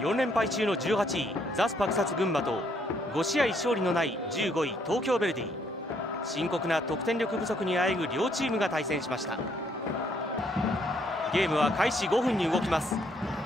4連敗中の18位ザスパ草津群馬と5試合勝利のない15位東京ヴェルディ。深刻な得点力不足にあえぐ両チームが対戦しました。ゲームは開始5分に動きます。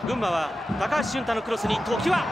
群馬は高橋俊太のクロスに時は。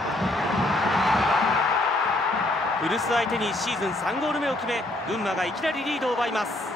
古巣相手にシーズン3ゴール目を決め群馬がいきなりリードを奪います。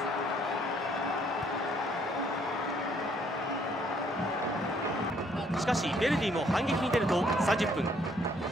しかしヴェルディも反撃に出ると30分。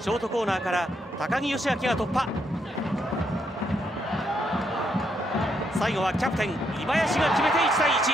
ショートコーナーから高木義明が突破。最後はキャプテン今林が決めて1対1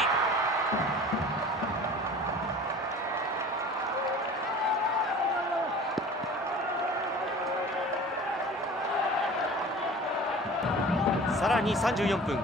さらに34分。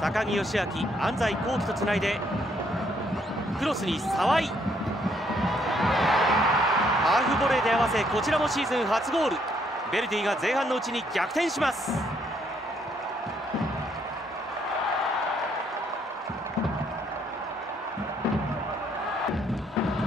高木義明安西幸輝とつないでクロスに沢井。ーで合わせこちらもシーズン初ゴール。ベルディが前半のうちに逆転します。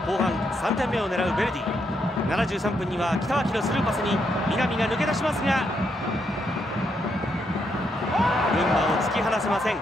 後半3点目を狙うベルディ。73分には北脇のスルーパスに南が抜け出しますが群馬を突き放せません。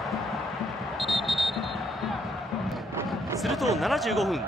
すると75分。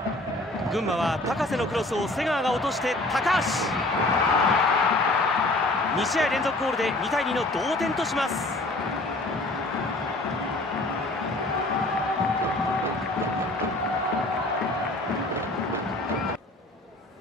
群馬は高瀬のクロスを瀬川が落として高橋。2試合連続ゴールで2対2の同点とします。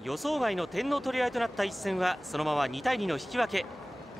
予想外の点の取り合いとなった一戦はそのまま2対2の引き分け。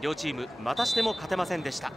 両チームまたしても勝てませんでした。